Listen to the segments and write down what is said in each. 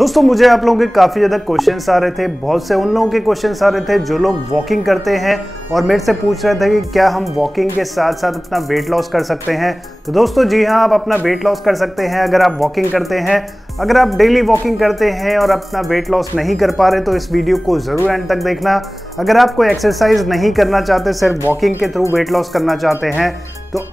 दोस्तों, मुझे आप लोगों के काफ़ी ज़्यादा क्वेश्चंस आ रहे थे। बहुत से उन लोगों के क्वेश्चंस आ रहे थे जो लोग वॉकिंग करते हैं और मेरे से पूछ रहे थे कि क्या हम वॉकिंग के साथ साथ अपना वेट लॉस कर सकते हैं। तो दोस्तों, जी हाँ आप अपना वेट लॉस कर सकते हैं अगर आप वॉकिंग करते हैं। अगर आप डेली वॉकिंग करते हैं और अपना वेट लॉस नहीं कर पा रहे तो इस वीडियो को ज़रूर एंड तक देखना। अगर आप कोई एक्सरसाइज नहीं करना चाहते, सिर्फ़ वॉकिंग के थ्रू वेट लॉस करना चाहते हैं तो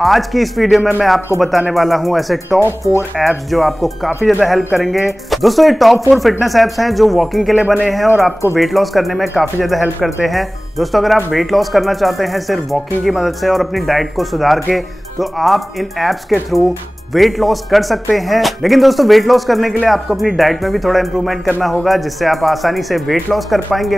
आज की इस वीडियो में मैं आपको बताने वाला हूँ ऐसे टॉप फोर एप्स जो आपको काफ़ी ज़्यादा हेल्प करेंगे। दोस्तों, ये टॉप फोर फिटनेस एप्स हैं जो वॉकिंग के लिए बने हैं और आपको वेट लॉस करने में काफ़ी ज़्यादा हेल्प करते हैं। दोस्तों, अगर आप वेट लॉस करना चाहते हैं, सिर्फ़ वॉकिंग की मदद से और अपनी डाइट को सुधार के तो आप इन ऐप्स के थ्रू वेट लॉस कर सकते हैं। लेकिन दोस्तों वेट लॉस करने के लिए आपको अपनी डाइट में भी थोड़ा इंप्रूवमेंट करना होगा, जिससे आप आसानी से वेट लॉस कर पाएँगे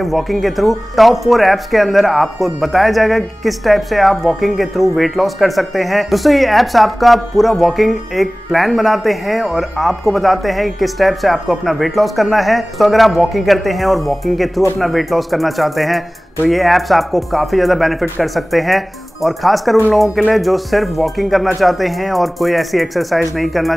वॉकिंग के थ्रू टॉप फोर एप्स के अंदर आपको बताया जाएगा कि किस टाइप से आप वॉकिंग के थ्रू वेट लॉस कर सकते हैं। दोस्तों, ये एप्स आपका पूरा वॉकिंग एक प्लान बनाते हैं और आपको बताते हैं कि किस टाइप से आपको अपना वेट लॉस करना है। तो अगर आप वॉकिंग करते हैं और वॉकिंग के थ्रू अपना वेट लॉस करना चाहते हैं तो ये ऐप्स आपको काफ़ी ज़्यादा बेनिफिट कर सकते हैं और खासकर उन लोगों के लिए जो सिर्फ़ वॉकिंग करना चाहते हैं और कोई ऐसी एक्सरसाइज नहीं करना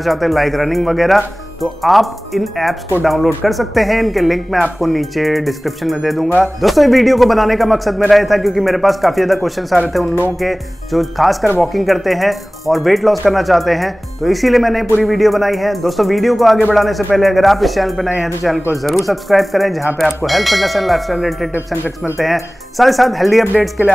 चाहते लाइक रनिंग वगैरह तो आप इन ऐप्स को डाउनलोड कर सकते हैं। इनके लिंक मैं आपको नीचे डिस्क्रिप्शन में दे दूँगा। दोस्तों, ये वीडियो को बनाने का मकसद मेरा ये था क्योंकि मेरे पास काफ़ी ज़्यादा क्वेश्चन आ रहे थे उन लोगों के जो खासकर वॉकिंग करते हैं और वेट लॉस करना चाहते हैं। तो इसीलिए मैंने पूरी वीडियो बनाई है। दोस्तों वीडियो को आगे बढ़ाने से पहले अगर आप इस चैनल पर नए हैं तो चैनल को ज़रूर सब्सक्राइब करें, जहाँ पे आपको health fitness and life related tips and tricks मिलते हैं। साथ ही साथ हेल्दी अपडेट्स के लिए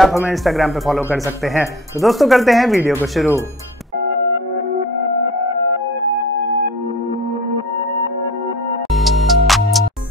आप हमें इंस्टाग्राम पे फॉलो कर सकते हैं। तो दोस्तों, करते हैं वीडियो को शुरू।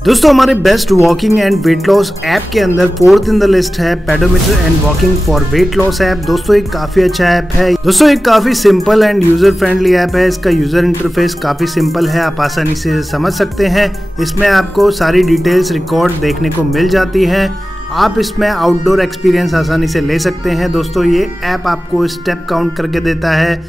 दोस्तों, हमारे best walking and weight loss app के अंदर फोर्थ इन द लिस्ट है pedometer and walking for weight loss app दोस्तों एक काफ़ी अच्छा ऐप है। दोस्तों एक काफ़ी simple and user friendly app है। इसका यूज़र इंटरफेस काफ़ी सिंपल है। आप आसानी से समझ सकते हैं। इसमें आपको सारी डिटेल्स रिकॉर्ड देखने को मिल जाती है। आप इसमें आउटडोर एक्सपीरियंस आसानी से ले सकते हैं। दोस्तों, ये ऐप आपको स्टेप काउंट करके देता है।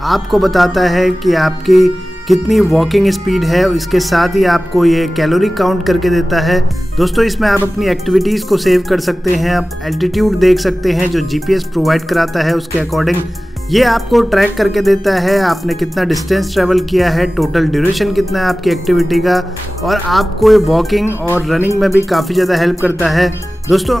आपको बताता है कि आपकी कितनी वॉकिंग स्पीड है, इसके साथ ही आपको ये कैलोरी काउंट करके देता है। दोस्तों, इसमें आप अपनी एक्टिविटीज़ को सेव कर सकते हैं, आप एल्टीट्यूड देख सकते हैं जो जीपीएस प्रोवाइड कराता है, उसके अकॉर्डिंग ये आपको ट्रैक करके देता है, आपने कितना डिस्टेंस ट्रेवल किया है टोटल ड्यूरेशन कितना है आपकी एक्टिविटी का, और आपको ये वॉकिंग और रनिंग में भी काफ़ी ज़्यादा हेल्प करता है। दोस्तों,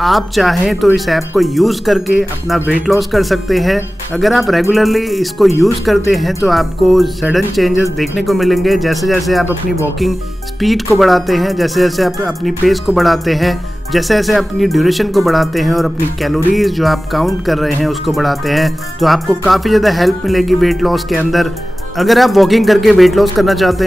आप चाहें तो इस ऐप को यूज़ करके अपना वेट लॉस कर सकते हैं। अगर आप रेगुलरली इसको यूज़ करते हैं तो आपको सडन चेंजेस देखने को मिलेंगे। जैसे जैसे आप अपनी वॉकिंग स्पीड को बढ़ाते हैं जैसे जैसे आप अपनी पेस को बढ़ाते हैं जैसे जैसे अपनी ड्यूरेशन को बढ़ाते हैं और अपनी कैलोरीज जो आप काउंट कर रहे हैं, उसको बढ़ाते हैं तो आपको काफ़ी ज़्यादा हेल्प मिलेगी वेट लॉस के अंदर। अगर आप वॉकिंग करके वेट लॉस करना चाहते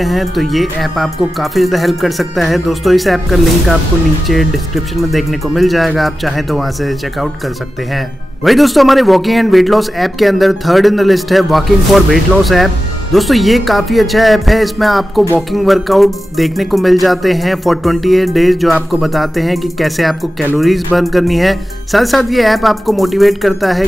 हैं तो ये ऐप आपको काफ़ी ज़्यादा हेल्प कर सकता है। दोस्तों, इस ऐप का लिंक आपको नीचे डिस्क्रिप्शन में देखने को मिल जाएगा। आप चाहें तो वहाँ से चेकआउट कर सकते हैं। वही दोस्तों, हमारे walking and weight loss app के अंदर थर्ड इन द लिस्ट है walking for weight loss app दोस्तों, ये काफ़ी अच्छा ऐप है। इसमें आपको वॉकिंग वर्कआउट देखने को मिल जाते हैं फॉर 28 डेज़ जो आपको बताते हैं कि कैसे आपको कैलोरीज बर्न करनी है। साथ साथ ये ऐप आपको मोटिवेट करता है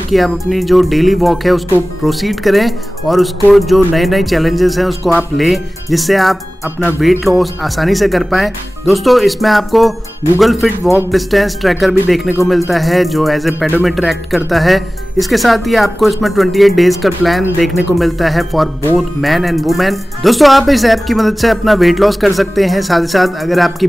कि आप अपनी जो डेली वॉक है, उसको प्रोसीड करें और उसको जो नए नए चैलेंजेस हैं, उसको आप लें, जिससे आप अपना वेट लॉस आसानी से कर पाएँ। दोस्तों, इसमें आपको Google fit walk distance tracker भी देखने को मिलता है, जो एज ए पेडोमीटर एक्ट करता है। इसके साथ ही आपको इसमें 28 डेज़ का प्लान देखने को मिलता है for both man and women दोस्तों, आप इस ऐप की मदद से अपना वेट लॉस कर सकते हैं। साथ ही साथ, अगर आपकी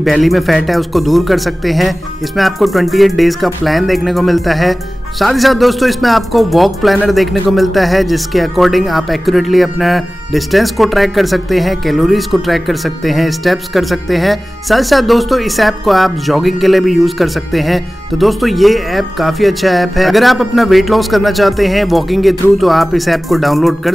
बैली में फैट है, उसको दूर कर सकते हैं। इसमें आपको 28 डेज़ का प्लान देखने को मिलता है। साथ ही साथ, दोस्तों, इसमें आपको वॉक प्लानर देखने को मिलता है, जिसके अकॉर्डिंग आप एक्यूरेटली अपना डिस्टेंस को ट्रैक कर सकते हैं, कैलोरीज को ट्रैक कर सकते हैं, स्टेप्स कर सकते हैं। साथ साथ दोस्तों, इस ऐप को आप जॉगिंग के लिए भी यूज़ कर सकते हैं। तो दोस्तों, ये ऐप काफ़ी अच्छा ऐप है। अगर आप अपना वेट लॉस करना चाहते हैं वॉकिंग के थ्रू तो आप इस ऐप को डाउनलोड कर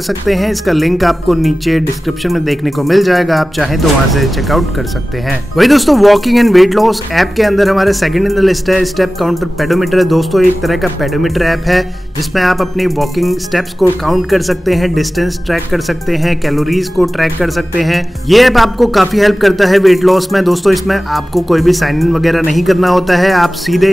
सकते हैं। इसका लिंक आपको नीचे डिस्क्रिप्शन में देखने को मिल जाएगा। आप चाहें तो वहाँ से चेकआउट कर सकते हैं। वही दोस्तों walking and weight loss app के अंदर हमारे सेकंड इन द लिस्ट है। स्टेप काउंटर पेडोमीटर है। दोस्तों, एक तरह का पेडोमीटर ऐप है, जिसमें आप अपनी वॉकिंग स्टेप्स को काउंट कर सकते हैं डिस्टेंस ट्रैक कर सकते हैं। कैलोरीज को ट्रैक कर सकते हैं। ये ऐप आपको काफ़ी हेल्प करता है वेट लॉस में। दोस्तों, इसमें आपको कोई भी साइन इन वगैरह नहीं करना होता है। आप सीधे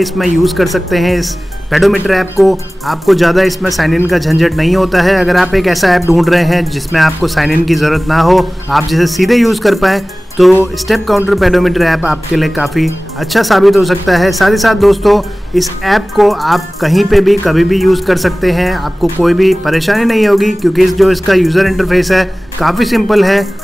इसमें यूज़ कर सकते हैं इस पेडोमीटर ऐप को। आपको ज़्यादा इसमें साइन इन का झंझट नहीं होता है। अगर आप एक ऐसा ऐप ढूंढ रहे हैं जिसमें आपको साइन इन की ज़रूरत ना हो, आप जिसे सीधे यूज़ कर पाए तो स्टेप काउंटर पेडोमीटर ऐप आपके लिए काफ़ी अच्छा साबित हो सकता है। साथ ही साथ दोस्तों इस ऐप को आप कहीं पे भी कभी भी यूज़ कर सकते हैं। आपको कोई भी परेशानी नहीं होगी, क्योंकि जो इसका यूज़र इंटरफेस है, काफ़ी सिंपल है।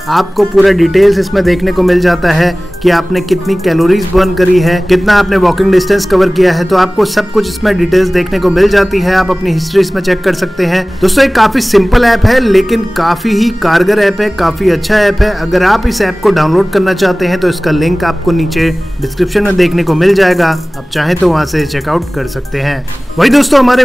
आपको पूरा डिटेल्स इसमें देखने को मिल जाता है कि आपने कितनी कैलोरीज बर्न करी है, कितना आपने वॉकिंग डिस्टेंस कवर किया है। तो आपको सब कुछ इसमें डिटेल्स देखने को मिल जाती है। आप अपनी हिस्ट्री इसमें चेक कर सकते हैं। दोस्तों एक काफ़ी सिंपल ऐप है, लेकिन काफ़ी ही कारगर ऐप है, काफ़ी अच्छा ऐप है। अगर आप इस ऐप को डाउनलोड करना चाहते हैं तो इसका लिंक आपको नीचे डिस्क्रिप्शन में देखने को मिल जाएगा। आप चाहें तो वहाँ से चेकआउट कर सकते हैं। वही दोस्तों, हमारे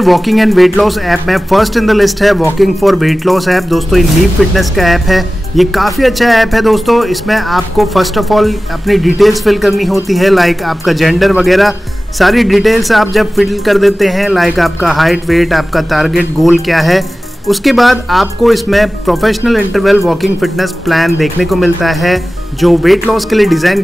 walking and weight loss app में फ़र्स्ट इन द लिस्ट है walking for weight loss app दोस्तों, ये लीव फिटनेस का ऐप है। ये काफ़ी अच्छा ऐप है दोस्तों। इसमें आपको फ़र्स्ट ऑफ़ ऑल अपनी डिटेल्स फिल करनी होती है लाइक आपका जेंडर वगैरह। सारी डिटेल्स आप जब फिल कर देते हैं लाइक आपका हाइट वेट आपका टारगेट गोल क्या है, उसके बाद आपको इसमें professional interval walking fitness plan देखने को मिलता है। जो वेट लॉस के लिए डिज़ाइन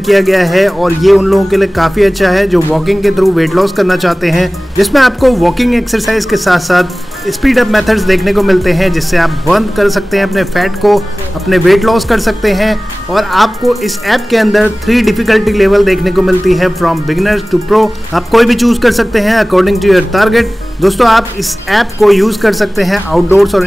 किया गया है और ये उन लोगों के लिए काफ़ी अच्छा है जो वॉकिंग के थ्रू वेट लॉस करना चाहते हैं, जिसमें आपको वॉकिंग एक्सरसाइज के साथ साथ स्पीड अप मेथड्स देखने को मिलते हैं, जिससे आप बर्न कर सकते हैं अपने फैट को, अपने वेट लॉस कर सकते हैं और आपको इस ऐप के अंदर थ्री डिफिकल्टी लेवल देखने को मिलती है फ्रॉम बिगनर्स टू प्रो आप कोई भी चूज़ कर सकते हैं अकॉर्डिंग टू योर टारगेट दोस्तों, आप इस ऐप को यूज़ कर सकते हैं आउटडोर्स और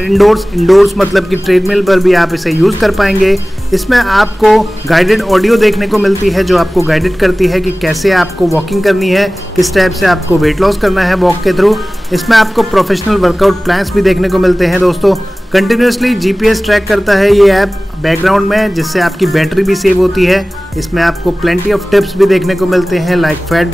इंडोर्स इंडोर्स मतलब कि ट्रेडमिल पर भी आप इसे यूज़ कर पाएँगे। इसमें आपको गाइडेड ऑडियो देखने को मिलती है, जो आपको गाइडेड करती है कि कैसे आपको वॉकिंग करनी है, किस टाइप से आपको वेट लॉस करना है वॉक के थ्रू इसमें आपको प्रोफेशनल वर्कआउट प्लान्स भी देखने को मिलते हैं दोस्तों। कंटिन्यूसली जीपीएस ट्रैक करता है ये ऐप बैकग्राउंड में, जिससे आपकी बैटरी भी सेव होती है। इसमें आपको प्लेंटी ऑफ़ टिप्स भी देखने को मिलते हैं like fat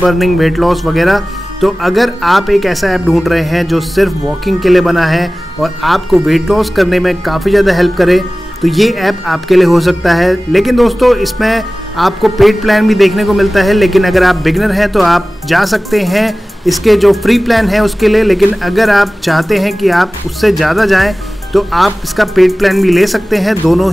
burning weight loss वगैरह। तो अगर आप एक ऐसा ऐप ढूंढ रहे हैं जो सिर्फ़ वॉकिंग के लिए बना है, और आपको वेट लॉस करने में काफ़ी ज़्यादा हेल्प करे तो ये ऐप आपके लिए हो सकता है। लेकिन दोस्तों, इसमें आपको पेड प्लान भी देखने को मिलता है, लेकिन अगर आप बिगनर हैं तो आप जा सकते हैं इसके जो फ्री प्लान है उसके लिए। लेकिन अगर आप चाहते हैं कि आप उससे ज़्यादा जाएँ तो आप इसका पेड प्लान भी ले सकते हैं। दोनों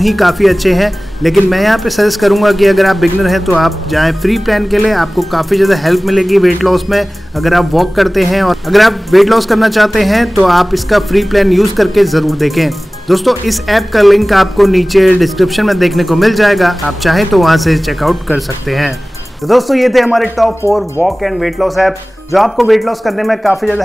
ही काफ़ी अच्छे हैं। लेकिन मैं यहाँ पे सजेस्ट करूँगा कि अगर आप बिगनर हैं तो आप जाएँ फ्री प्लान के लिए। आपको काफ़ी ज़्यादा हेल्प मिलेगी वेट लॉस में, अगर आप वॉक करते हैं। और अगर आप वेट लॉस करना चाहते हैं तो आप इसका फ्री प्लान यूज़ करके ज़रूर देखें। दोस्तों, इस ऐप का लिंक आपको नीचे डिस्क्रिप्शन में देखने को मिल जाएगा। आप चाहें तो वहाँ से चेकआउट कर सकते हैं। तो दोस्तों, ये थे हमारे top four walk and weight loss app जो आपको वेट लॉस करने में काफ़ी ज़्यादा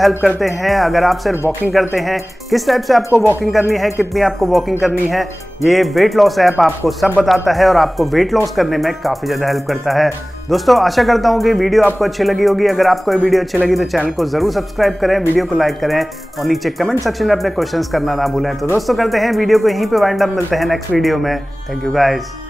हेल्प करते हैं। अगर आप सिर्फ़ वॉकिंग करते हैं, किस टाइप से आपको वॉकिंग करनी है, कितनी आपको वॉकिंग करनी है, ये वेट लॉस ऐप आपको सब बताता है और आपको वेट लॉस करने में काफ़ी ज़्यादा हेल्प करता है। दोस्तों, आशा करता हूँ कि वीडियो आपको अच्छी लगी होगी। अगर आपको ये वीडियो अच्छी लगी तो चैनल को ज़रूर सब्सक्राइब करें, वीडियो को लाइक करें और नीचे कमेंट सेक्शन में अपने क्वेश्चंस करना ना भूलें। तो दोस्तों, करते हैं वीडियो को यहीं पे वाइंड अप मिलते हैं नेक्स्ट वीडियो में। Thank you guys